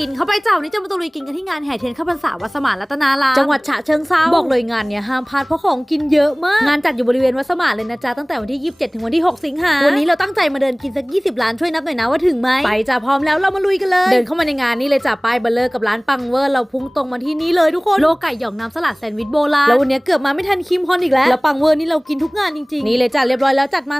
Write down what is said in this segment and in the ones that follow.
กินเข้าไปเจ้านี้จะมาตะลุยกินกันที่งานแห่เทียนเข้าพรรษาวัดสมานรัตนารามจังหวัดฉะเชิงเซาบอกเลยงานเนี้ยห้ามพลาดเพราะของกินเยอะมาก งานจัดอยู่บริเวณวัดสมานเลยนะจ๊ะตั้งแต่วันที่ 27 ถึงวันที่ 6 สิงหาวันนี้เราตั้งใจมาเดินกินสัก 20 ร้านช่วยนับหน่อยนะว่าถึงไหมไปจ้ะพร้อมแล้วเรามาลุยกันเลย เดินเข้ามาในงานนี้เลยจ้ะป้ายเบลเลอร์กับร้านปังเวอร์เราพุ่งตรงมาที่นี่เลยทุกคนโลไก่หย่องน้ำสลัดแซนด์วิชโบราณแล้ววันนี้เกือบมาไม่ทันคิมฮอนอีกแล้วแล้วปังเวอร์นี่เรากินทุกงานจริงๆนี่เลยจ้ะเรียบร้อยแล้วจัดมา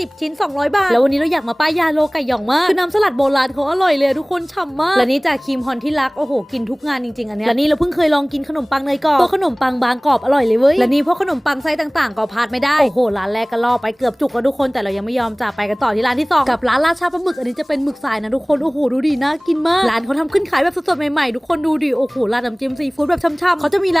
10 ชิ้น 200 บาทแล้ววันนี้เราอยากมาป้ายยาโลไก่หย่องมากคือน้ำสลัดโบราณเขาอร่อยเลยอะทุกคนฉ่ำมากและนี่จ้ะครีมฮอนที่รักโอ้โหกินทุกงานจริงๆอันเนี้ยและนี่เราเพิ่งเคยลองกินขนมปังเนยกรอบตัวขนมปังบางกรอบอร่อยเลยเว้ยและนี่พวกขนมปังไส้ต่างๆก็พลาดไม่ได้โอ้โหร้านแรกก็ล่อไปเกือบจุกแล้วทุกคนแต่เรายังไม่ยอมจ้ะไปกันต่อที่ร้านที่สองกับร้านราชาปลาหมึกอันนี้จะเป็นหมึกสายนะทุกคนโอ้โหดูดิน่ากินมากร้านเขาทำขึ้นขายแบบสดๆใหม่ๆทุกคนดูดิโอ้โหราดน้ำจิ้มซีฟู้ดแบบช่ำๆเขาจะมีร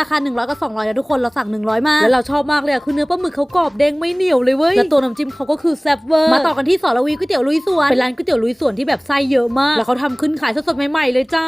าคา 100กับ200นะทุกคนเราสั่ง 100 มาแล้วเราชอบมากเลยอะคือเนื้อปลาหมึกเขากรอบเด้งไม่เหนียวเลยเว้ยและตัวน้ำจิ้มเขาก็คือแซ่บเวอร์มาต่อกันที่สรวีก๋วยเตี๋ยวลุยสวนเป็นร้านก๋วยเตี๋ยวลุยสวนที่แบบไส้เยอะมากแล้วเขาทำขึ้นขายสดๆใหม่ๆเลยจ้า